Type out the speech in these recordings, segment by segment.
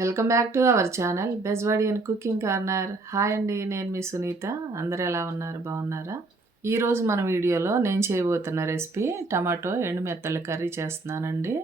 Welcome back to our channel Bezwadian cooking corner. Hi అండి నేను మీ సునీత. అందరూ ఎలా ఉన్నారు? బాగున్నారా? ఈరోజు మన వీడియోలో నేను చేయబోతున్న రెసిపీ టమాటో ఎండుమెత్తల కర్రీ చేస్తున్నానండి.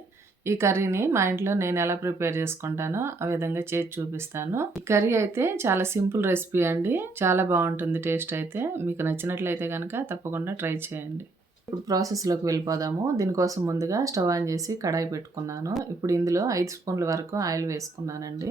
ఈ కర్రీని మా ఇంట్లో నేను ఎలా ప్రిపేర్ చేసుకుంటానో ఆ విధంగా చేసి చూపిస్తాను. ఈ కర్రీ అయితే చాలా సింపుల్ రెసిపీ అండి. చాలా బాగుంటుంది టేస్ట్ అయితే. మీకు నచ్చినట్లయితే కనుక తప్పకుండా ట్రై చేయండి. ఇప్పుడు ప్రాసెస్లోకి వెళ్ళిపోదాము. దీనికోసం ముందుగా స్టవ్ ఆన్ చేసి కడాయి పెట్టుకున్నాను. ఇప్పుడు ఇందులో ఐదు స్పూన్ల వరకు ఆయిల్ వేసుకున్నానండి.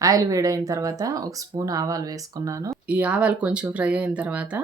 ఆయిల్ వేడైన తర్వాత ఒక స్పూన్ ఆవాలు వేసుకున్నాను. ఈ ఆవాలు కొంచెం ఫ్రై అయిన తర్వాత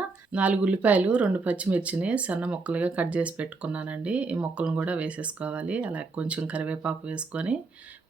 నాలుగు ఉల్లిపాయలు రెండు పచ్చిమిర్చిని సన్న ముక్కలుగా కట్ చేసి పెట్టుకున్నానండి. ఈ ముక్కలను కూడా వేసేసుకోవాలి. అలా కొంచెం కరివేపాకు వేసుకొని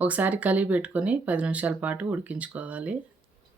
ఒకసారి కలిపి పెట్టుకొని పది నిమిషాల పాటు ఉడికించుకోవాలి.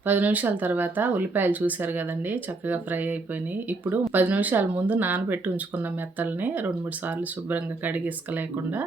పది నిమిషాల తర్వాత ఉల్లిపాయలు చూశారు కదండి చక్కగా ఫ్రై అయిపోయినాయి. ఇప్పుడు పది నిమిషాల ముందు నానబెట్టి ఉంచుకున్న మెత్తల్ని రెండు మూడు సార్లు శుభ్రంగా కడిగి ఇసుకలేకుండా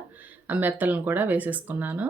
ఆ మెత్తలను కూడా వేసేసుకున్నాను.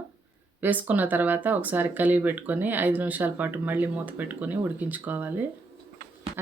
వేసుకున్న తర్వాత ఒకసారి కలిగి పెట్టుకొని ఐదు నిమిషాల పాటు మళ్ళీ మూత పెట్టుకొని ఉడికించుకోవాలి.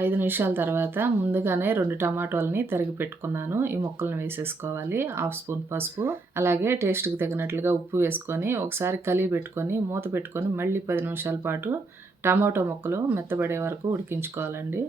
ఐదు నిమిషాల తర్వాత ముందుగానే రెండు టమాటోలని తరిగి పెట్టుకున్నాను. ఈ ముక్కలను వేసేసుకోవాలి. హాఫ్ స్పూన్ పసుపు అలాగే టేస్ట్కి తగినట్లుగా ఉప్పు వేసుకొని ఒకసారి కలిగి పెట్టుకొని మూత పెట్టుకొని మళ్ళీ పది నిమిషాల పాటు టమాటో ముక్కలు మెత్తబడే వరకు ఉడికించుకోవాలండి.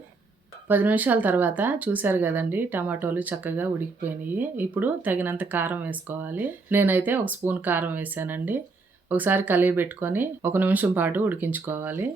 పది నిమిషాల తర్వాత చూశారు కదండి టమాటోలు చక్కగా ఉడికిపోయినాయి. ఇప్పుడు తగినంత కారం వేసుకోవాలి. నేనైతే ఒక స్పూన్ కారం వేసానండి. ఒకసారి కలిగి పెట్టుకొని ఒక నిమిషం పాటు ఉడికించుకోవాలి.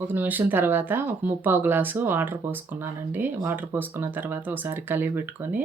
ఒక నిమిషం తర్వాత ఒక ముప్పావు గ్లాసు వాటర్ పోసుకున్నానండి. వాటర్ పోసుకున్న తర్వాత ఒకసారి కలిగి పెట్టుకొని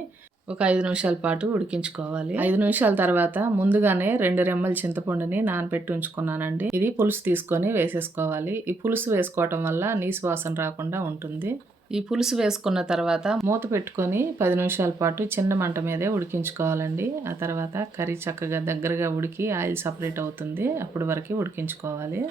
ఒక ఐదు నిమిషాల పాటు ఉడికించుకోవాలి. ఐదు నిమిషాల తర్వాత ముందుగానే రెండు రెమ్మల చింతపండుని నానబెట్టి ఉంచుకున్నానండి. ఇది పులుసు తీసుకొని వేసేసుకోవాలి. ఈ పులుసు వేసుకోవటం వల్ల నీసు వాసన రాకుండా ఉంటుంది. ఈ పులుసు వేసుకున్న తర్వాత మూత పెట్టుకొని పది నిమిషాల పాటు చిన్న మంట మీదే ఉడికించుకోవాలండి. ఆ తర్వాత కర్రీ చక్కగా దగ్గరగా ఉడికి ఆయిల్ సపరేట్ అవుతుంది. అప్పటి వరకు ఉడికించుకోవాలి.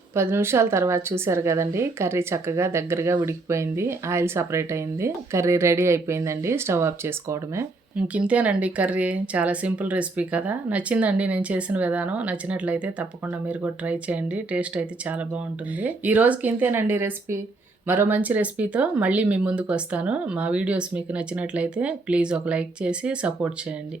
పది నిమిషాల తర్వాత చూసారు కదండి. కర్రీ చక్కగా దగ్గరగా ఉడికిపోయింది. ఆయిల్ సపరేట్ అయింది. కర్రీ రెడీ అయిపోయిందండి. స్టవ్ ఆఫ్ చేసుకోవడమే. ఇంకింతేనండి కర్రీ. చాలా సింపుల్ రెసిపీ కదా. నచ్చిందండి నేను చేసిన విధానం. నచ్చినట్లయితే తప్పకుండా మీరు కూడా ట్రై చేయండి. టేస్ట్ అయితే చాలా బాగుంటుంది. ఈ రోజుకి ఇంతేనండి రెసిపీ. మరో మంచి రెసిపీతో మళ్ళీ మీ ముందుకు వస్తాను. మా వీడియోస్ మీకు నచ్చినట్లయితే ప్లీజ్ ఒక లైక్ చేసి సపోర్ట్ చేయండి.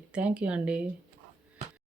థ్యాంక్ యూ అండి.